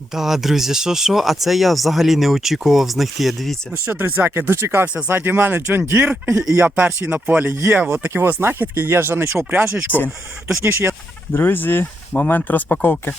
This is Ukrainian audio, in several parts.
Да, друзі, що що, а це я взагалі не очікував знайти, дивіться. Ну що, друзяки, дочекався. Ззаді мене Джон Дір, і я перший на полі. Є от такі ось знахідки, я вже знайшов пряжечку. Точніше, я. Друзі, момент розпаковки.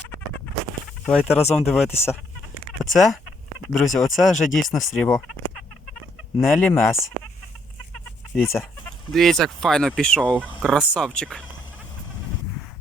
Давайте разом дивитися. Оце, друзі, оце вже дійсно срібло. Не лімес. Дивіться. Дивіться, як файно пішов. Красавчик.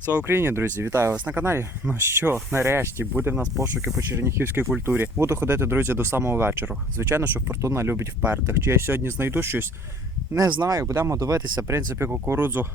Слава Україні, друзі! Вітаю вас на каналі. Ну що, нарешті буде в нас пошуки по черніхівській культурі. Буду ходити, друзі, до самого вечора. Звичайно, що фортуна любить впертих. Чи я сьогодні знайду щось? Не знаю, будемо дивитися. В принципі, кукурудзу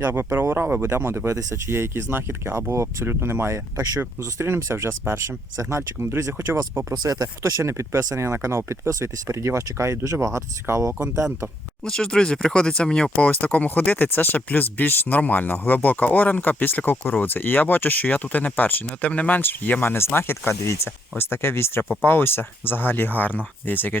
я би переорав і будемо дивитися, чи є якісь знахідки або абсолютно немає. Так що зустрінемося вже з першим сигнальчиком. Друзі, хочу вас попросити, хто ще не підписаний на канал, підписуйтесь. Впереді вас чекає дуже багато цікавого контенту. Ну що ж, друзі, приходиться мені по ось такому ходити. Це ще плюс більш нормально. Глибока оранка після кукурудзи. І я бачу, що я тут і не перший. Ну тим не менш, є в мене знахідка. Дивіться, ось таке вістря попалося. Взагалі гарно. Дивіться, яке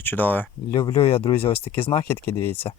чудове. Люблю я, друзі, ось такі знахідки. Дивіться.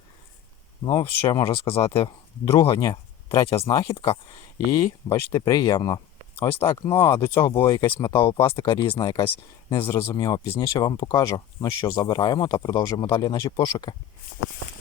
Ну, ще можу сказати, друга, ні, третя знахідка. І бачите, приємно. Ось так. Ну а до цього була якась металопластика різна, якась незрозуміла. Пізніше вам покажу. Ну що, забираємо та продовжуємо далі наші пошуки.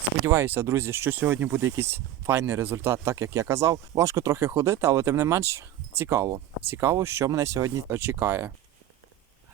Сподіваюся, друзі, що сьогодні буде якийсь файний результат, так як я казав. Важко трохи ходити, але тим не менш цікаво. Цікаво, що мене сьогодні чекає.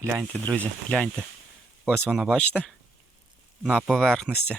Гляньте, друзі, гляньте. Ось вона, бачите? На поверхності.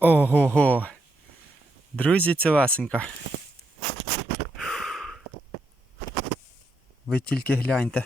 Ого-го. Друзі, цілесенька. Ви тільки гляньте.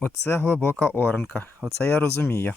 Оце глибока оранка. Оце я розумію.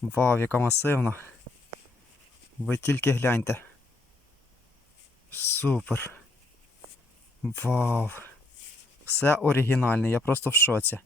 Вау, яка масивна. Ви тільки гляньте. Супер. Вау. Все оригінальне, я просто в шоці.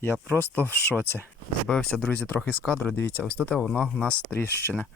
Я просто в шоці. Збився, друзі, трохи з кадру. Дивіться, ось тут воно в нас тріщине.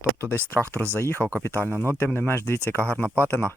Тобто десь трактор заїхав капітально, ну тим не менш, дивіться, яка гарна патина.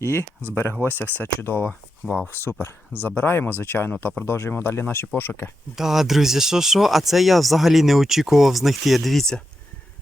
І збереглося все чудово. Вау, супер. Забираємо, звичайно, та продовжуємо далі наші пошуки. Да, друзі, що що, а це я взагалі не очікував знайти. Дивіться.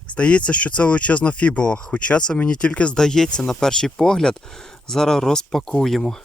Здається, що це величезна фібула. Хоча це мені тільки здається на перший погляд. Зараз розпакуємо.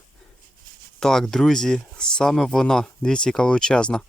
Так, друзі, саме вона. Дивіться, яка величезна.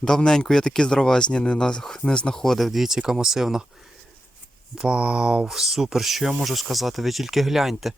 Давненько я такі здоровезні не знаходив. Дивіться, яка масивна. Вау, супер, що я можу сказати? Ви тільки гляньте.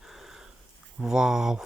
Вау.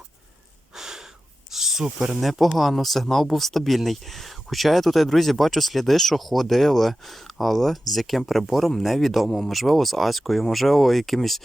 Супер, непогано, сигнал був стабільний. Хоча я тут, друзі, бачу сліди, що ходили, але з яким прибором невідомо. Можливо, з Аською, можливо, якимось,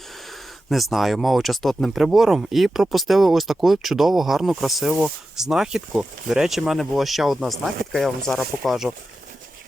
не знаю, малочастотним прибором. І пропустили ось таку чудову, гарну, красиву знахідку. До речі, в мене була ще одна знахідка, я вам зараз покажу.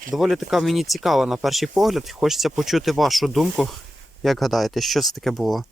Доволі така мені цікава на перший погляд. Хочеться почути вашу думку. Як гадаєте, що це таке було?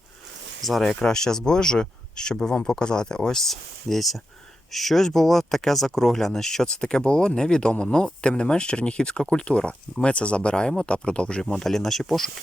Зараз я краще зближую, щоб вам показати. Ось, дивіться. Щось було таке закругляне. Що це таке було, невідомо. Ну, тим не менш, черніхівська культура. Ми це забираємо та продовжуємо далі наші пошуки.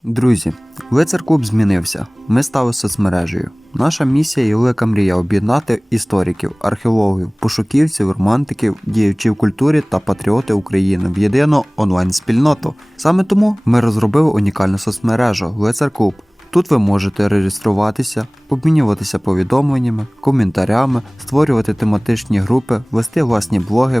Друзі, лицар клуб змінився. Ми стали соцмережею. Наша місія і велика мрія об'єднати істориків, археологів, пошуківців, романтиків, діячів культури та патріоти України в єдину онлайн-спільноту. Саме тому ми розробили унікальну соцмережу Лицар Клуб. Тут ви можете реєструватися, обмінюватися повідомленнями, коментарями, створювати тематичні групи, вести власні блоги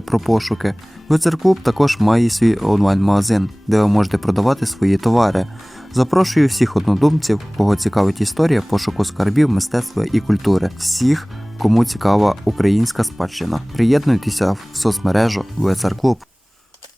про пошуки. Лицар Клуб також має свій онлайн-магазин, де ви можете продавати свої товари. Запрошую всіх однодумців, кого цікавить історія пошуку скарбів, мистецтва і культури. Всіх, кому цікава українська спадщина. Приєднуйтеся в соцмережу Лицар Клуб.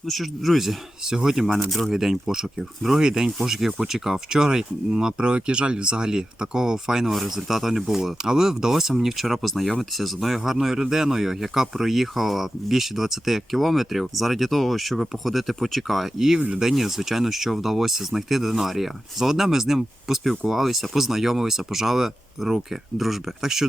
Ну що ж, друзі, сьогодні в мене другий день пошуків. Другий день пошуків почекав. Вчора, на превеликий жаль, взагалі такого файного результату не було. Але вдалося мені вчора познайомитися з одною гарною людиною, яка проїхала більше 20 кілометрів заради того, щоб походити по ЧК. І в людині, звичайно, що вдалося знайти динарія. Заодне ми з ним поспілкувалися, познайомилися, пожали руки дружби. Так що,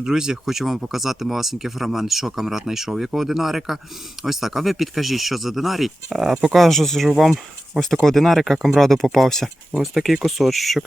друзі, хочу вам показати малесенький фрагмент, що камрад знайшов якого динарика. Ось так. А ви підкажіть, що за динарій? А, покажу вам ось такого динарика камраду попався. Ось такий кусочок.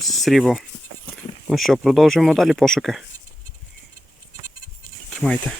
Срібло. Ну що, продовжуємо далі пошуки. Тримайте.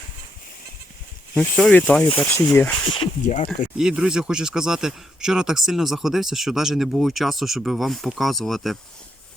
Ну все, вітаю, перший є. Дякую. І, друзі, хочу сказати, вчора так сильно заходився, що навіть не було часу, щоб вам показувати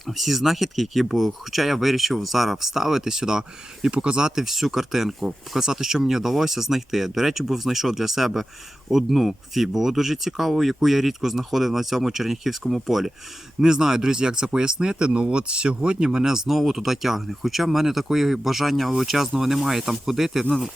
всі знахідки, які були. Хоча я вирішив зараз вставити сюди і показати всю картинку, показати, що мені вдалося знайти. До речі, був знайшов для себе одну фібулу дуже цікаву, яку я рідко знаходив на цьому черняхівському полі. Не знаю, друзі, як це пояснити, але от сьогодні мене знову туди тягне. Хоча в мене такої бажання величезного немає там ходити. Ну,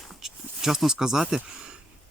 чесно сказати.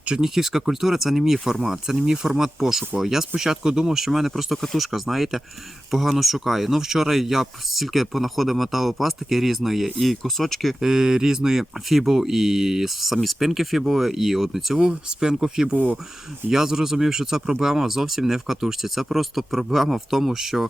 Черніхівська культура це не мій формат, це не мій формат пошуку. Я спочатку думав, що в мене просто катушка, знаєте, погано шукає. Ну вчора я стільки понаходив металопластики різної, і кусочки е, різної фібу, і самі спинки фібу, і одноціву спинку фібу. Я зрозумів, що ця проблема зовсім не в катушці. Це просто проблема в тому, що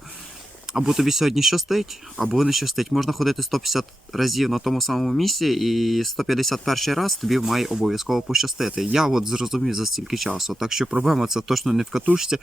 або тобі сьогодні щастить, або не щастить. Можна ходити 150 разів на тому самому місці, і 151 раз тобі має обов'язково пощастити. Я от зрозумів за стільки часу. Так що проблема це точно не в катушці.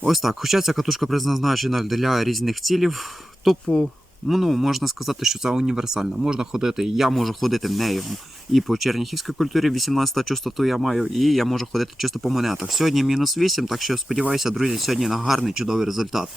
Ось так. Хоча ця катушка призначена для різних цілів, типу, ну, ну можна сказати, що це універсальна. Можна ходити, я можу ходити нею і по черніхівській культурі 18 частоту я маю, і я можу ходити чисто по монетах. Сьогодні мінус 8, так що сподіваюся, друзі, сьогодні на гарний чудовий результат.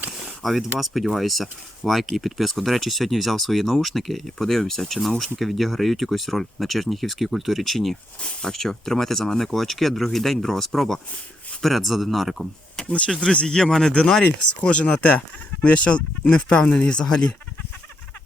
А від вас сподіваюся, лайк і підписку. До речі, сьогодні взяв свої наушники і подивимося, чи наушники відіграють якусь роль на черніхівській культурі чи ні. Так що тримайте за мене кулачки, другий день, друга спроба. Вперед за динариком. Ну що ж, друзі, є в мене динарій, схоже на те. Ну я ще не впевнений взагалі.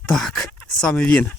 Так, саме він.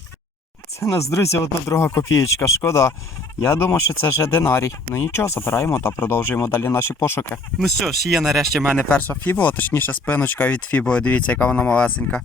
Це нас, друзі, одна друга копієчка, шкода. Я думав, що це вже динарій. Ну нічого, забираємо та продовжуємо далі наші пошуки. Ну що ж, є нарешті в мене перша фібула, точніше спиночка від фібули. Дивіться, яка вона малесенька.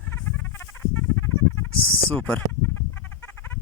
Супер.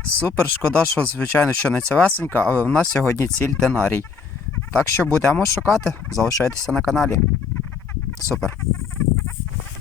Супер, шкода, що звичайно, що не цілесенька, але в нас сьогодні ціль динарій. Так що будемо шукати, залишайтеся на каналі. Супер.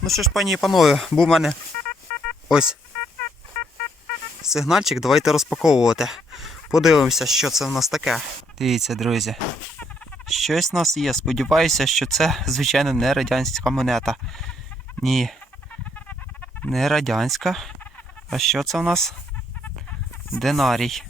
Ну що ж, пані і панове, був у мене ось сигнальчик, давайте розпаковувати. Подивимося, що це в нас таке. Дивіться, друзі. Щось в нас є. Сподіваюся, що це, звичайно, не радянська монета. Ні. Не радянська. А що це у нас? Динарій.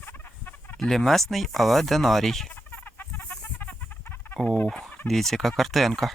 Лімесний, але динарій. Оу, дивіться, яка картинка.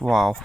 Вау.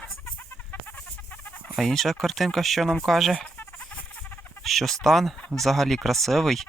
А інша картинка що нам каже? Що стан взагалі красивий.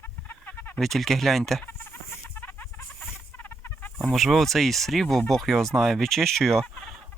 Ви тільки гляньте. А можливо це і срібло, Бог його знає, відчищую,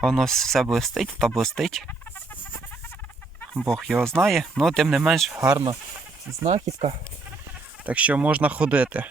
а воно все блистить та блистить. Бог його знає, ну тим не менш гарна знахідка. Так що можна ходити.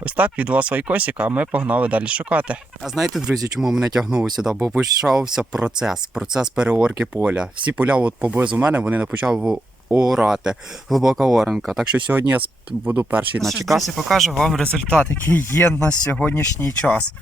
Ось так від вас Вайкосік, а ми погнали далі шукати. А знаєте, друзі, чому мене тягнуло сюди? Бо почався процес, процес переорки поля. Всі поля от поблизу мене вони почали орати. Глибока оранка. Так що сьогодні я буду перший на чекасі. покажу вам результат, який є на сьогоднішній час.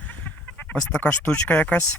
Ось така штучка якась.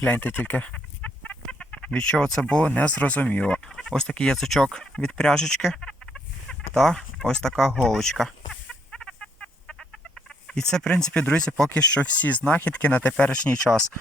Гляньте тільки. Від чого це було, не зрозуміло. Ось такий язичок від пряжечки. Та ось така голочка. І це, в принципі, друзі, поки що всі знахідки на теперішній час.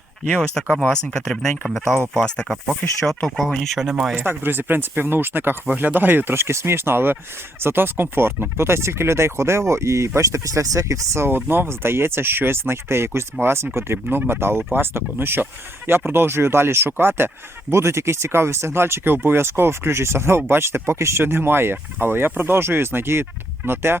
Є ось така малесенька дрібненька металопластика. Поки що толково нічого немає. Ось так, друзі, в принципі, в наушниках виглядає трошки смішно, але зато комфортно. Тут стільки людей ходило, і бачите, після всіх і все одно здається щось знайти, якусь малесеньку дрібну металопластику. Ну що, я продовжую далі шукати. Будуть якісь цікаві сигнальчики, обов'язково включуся. Ну, бачите, поки що немає. Але я продовжую з надією на те,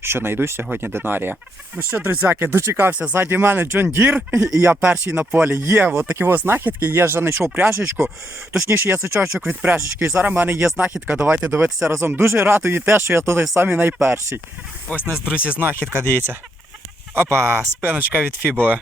що знайду сьогодні динарія. Ну що, друзяки, дочекався ззаді мене Джон Дір, і я перший на полі. Є от такі ось знахідки, я вже знайшов пряжечку, точніше язичочок від пряжечки. І зараз в мене є знахідка. Давайте дивитися разом. Дуже радую те, що я тут самий найперший. Ось нас, друзі, знахідка, дивіться. Опа, спиночка від фібули.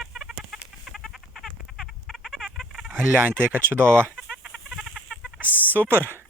Гляньте, яка чудова. Супер.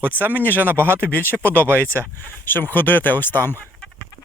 Оце мені вже набагато більше подобається, чим ходити ось там.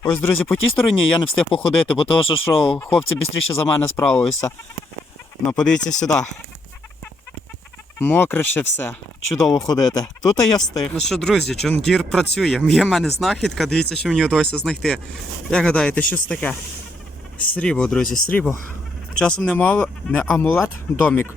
Ось, друзі, по тій стороні я не встиг походити, бо того, що- хлопці швидше за мене справилися. Ну, подивіться сюди. Мокре ще все. Чудово ходити. Тут я встиг. Ну що, друзі, Джон Дір працює. Є в мене знахідка, дивіться, що мені вдалося знайти. Як гадаєте, що це таке? Срібло, друзі, срібло. Часом не мало, не амулет, домік.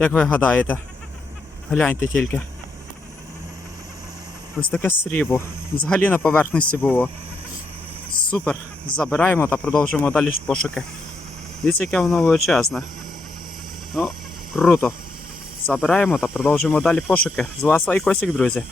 Як ви гадаєте? Гляньте тільки. Ось таке срібло. Взагалі на поверхності було. Супер. Забираємо та продовжуємо далі пошуки. Дивіться, яке воно величезне. Ну, круто. Забираємо та продовжуємо далі пошуки. З вас лайкосик, друзі.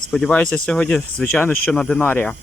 Сподіваюся, сьогодні, звичайно, що на динарія.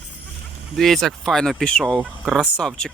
Дивіться, як файно пішов. Красавчик.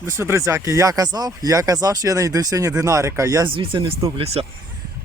Ну що, друзяки, я казав, я казав, що я знайду сьогодні динарика. Я звідси не ступлюся.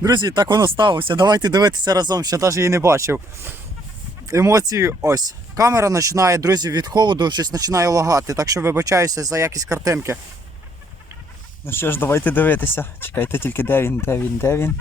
Друзі, так воно сталося. Давайте дивитися разом, ще навіть її не бачив. Емоції ось. Камера починає, друзі, від холоду, щось починає лагати, так що вибачаюся за якість картинки. Ну що ж, давайте дивитися. Чекайте тільки де він, де він, де він.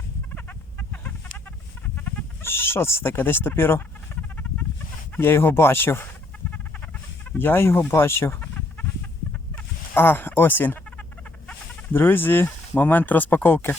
Що це таке? Десь топіро. Я його бачив. Я його бачив. А, ось він. Друзі, момент розпаковки.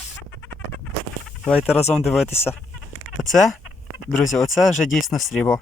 Давайте разом дивитися. Оце, друзі, оце вже дійсно срібло.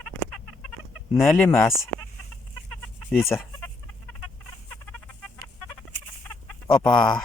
Не лімес. Дивіться. Опа.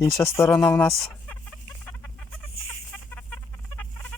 Інша сторона в нас.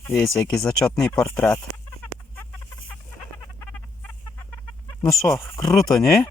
Дивіться, який зачетний портрет. Ну що, круто, ні?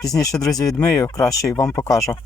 Пізніше, друзі, відмию краще і вам покажу.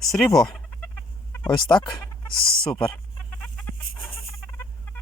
Срібло. Ось так. Супер.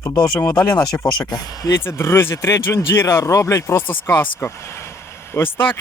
Продовжуємо далі наші пошуки. Дивіться, друзі, три джундіра роблять просто сказку. Ось так.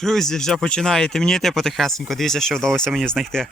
Друзі, вже починає темніти потихесенько. Дивіться, що вдалося мені знайти.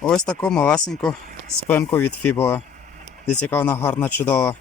Ось таку малесеньку спинку від Фібола. Дивіться, яка вона гарна, чудова.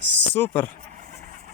Супер.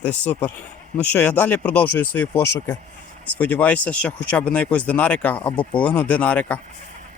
Та й супер. Ну що, я далі продовжую свої пошуки. Сподіваюся, що хоча б на якогось динарика або половину динарика.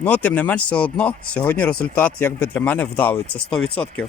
Ну, тим не менш, все одно, сьогодні результат якби для мене вдалий, це 100%.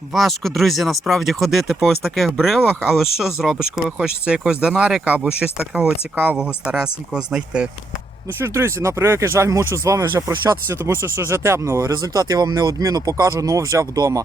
Важко, друзі, насправді ходити по ось таких брилах, але що зробиш, коли хочеться якогось динарика або щось такого цікавого, старесенького знайти. Ну що ж, друзі, на превеликий жаль, мушу з вами вже прощатися, тому що вже темно. Результат я вам неодмінно покажу, але вже вдома.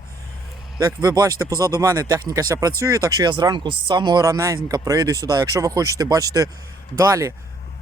Як ви бачите, позаду мене техніка ще працює, так що я зранку з самого раненька прийду сюди. Якщо ви хочете бачити далі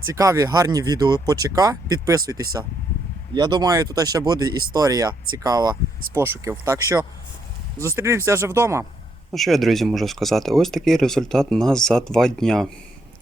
цікаві, гарні відео по ЧК, підписуйтеся. Я думаю, тут ще буде історія цікава з пошуків. Так що зустрінемося вже вдома. Ну що я, друзі, можу сказати? Ось такий результат у нас за два дня.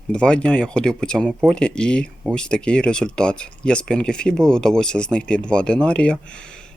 Два дня я ходив по цьому полі і ось такий результат. Є спинки фібо, вдалося знайти два динарія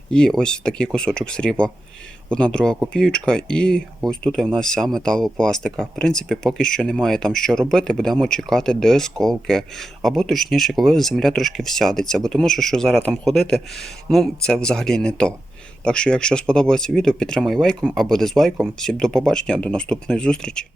і ось такий кусочок срібла. Одна друга копійочка, і ось тут у нас вся металопластика. В принципі, поки що немає там що робити, будемо чекати дисколки. Або точніше, коли земля трошки всядеться, бо тому що, що зараз там ходити, ну це взагалі не то. Так що, якщо сподобалося відео, підтримай лайком або дизлайком. Всім до побачення, до наступної зустрічі.